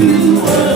you.